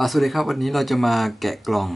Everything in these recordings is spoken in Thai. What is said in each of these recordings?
่าสวัสดีครับ วันนี้เราจะมาแกะกล่อง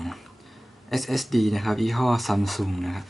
SSD นะครับยี่ห้อ Samsung นะครับ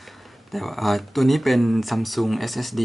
แต่ว่าตัวนี้เป็น Samsung SSD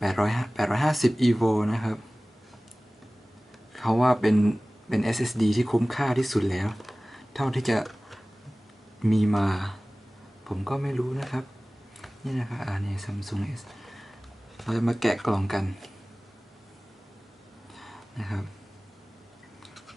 800 850 EVO นะครับเขาว่าเป็นเป็น SSD ที่คุ้มค่าที่สุดแล้ว เท่าที่จะมีมา ผมก็ไม่รู้นะครับ นี่นะครับอ่านี่ Samsung S เราจะมาแกะกล่องกันนะครับ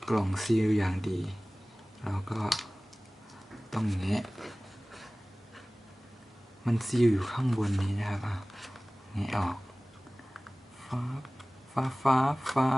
กล่องซีลอย่างดี เราก็ต้องแงะมันซีลอยู่ข้างบนนี้นะครับอะแงะออกฟ้าฟ้าฟ้าฟ้า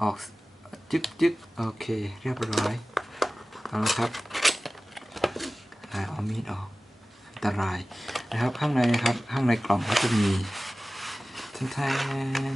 ออกจึ๊กจึ๊กโอเค เรียบร้อยเอาละครับเอามีดออกอันตรายนะครับข้างในนะครับข้างในกล่องก็จะมีแทน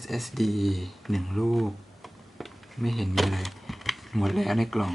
SSD หนึ่งลูก ไม่เห็นมีอะไร หมดแล้วในกล่อง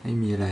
ไม่มีอะไร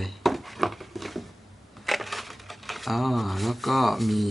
อ๋อแล้วก็มี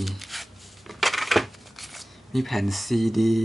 มีแผ่นซีดี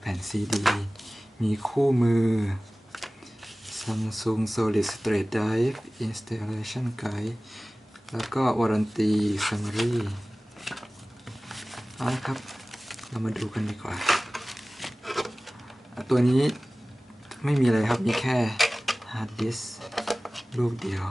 แผ่นซีดี มีคู่มือ Samsung Solid State Drive Installation Guide แล้วก็ Warranty Summary เอาละครับ เรามาดูกันดีกว่า ตัวนี้ไม่มีอะไรครับ มีแค่ฮาร์ดดิสลูกเดียว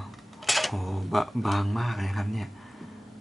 โอ้บบางมากเลยครับเนี่ย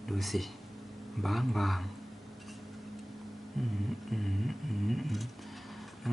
ดูสิ บางบาง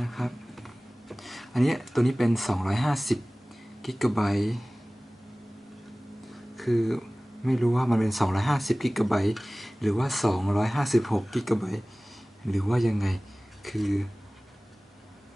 นะครับ อันนี้ตัวนี้เป็น 250กิกะไบต์คือไม่รู้ว่ามันเป็น 250กิกะไบต์หรือว่า 256กิกะไบต์หรือว่ายังไงคือ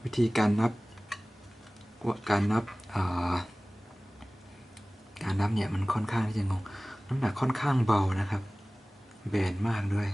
วิธีการนับการนับการนับเนี่ยมันค่อนข้างที่จะงง น้ำหนักค่อนข้างเบานะครับแบนมากด้วย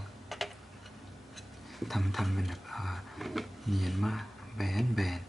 ทำทำเป็นแบบเนียนมากแบนแบน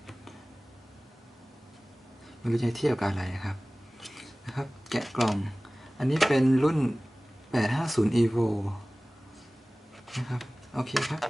ไม่รู้จะเทียบกับอะไรนะครับนะครับ แกะกล่อง อันนี้เป็นรุ่น 850 evo นะครับ โอเคครับ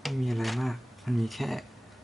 ไม่มีอะไรมาก มันมีแค่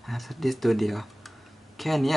ฮาร์ดดิสตัวเดียว แค่นี้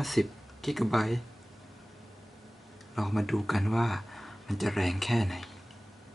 250กิกะไบต์เรามาดูกันว่ามันจะแรงแค่ไหน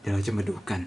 เดี๋ยวเราจะมาดูกัน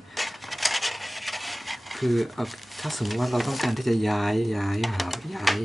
คือเอาถ้าสมมติว่าเราต้องการที่จะย้ายย้ายหาย้าย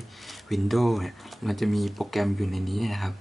วินโดว์เนี่ยมันจะมีโปรแกรมอยู่ในนี้นะครับ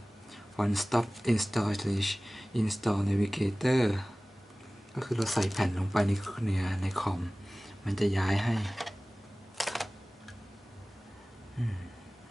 one stop install install navigator ก็คือเราใส่แผ่นลงไปในในในคอม มันจะย้ายให้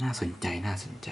น่าสนใจน่าสนใจ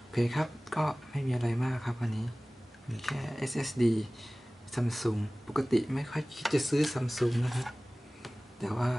โอเคครับ ก็ไม่มีอะไรมากครับวันนี้ มีแค่ SSD Samsung ปกติไม่ค่อยคิดจะซื้อ Samsung นะครับ แต่ว่า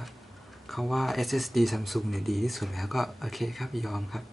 เขาว่า SSD Samsung เนี่ยดีที่สุดแล้วก็โอเคครับยอมครับ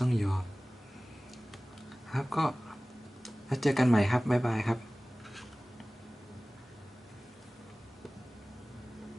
ต้องยอม ครับก็แล้วเจอกันใหม่ครับ บ๊ายบายครับ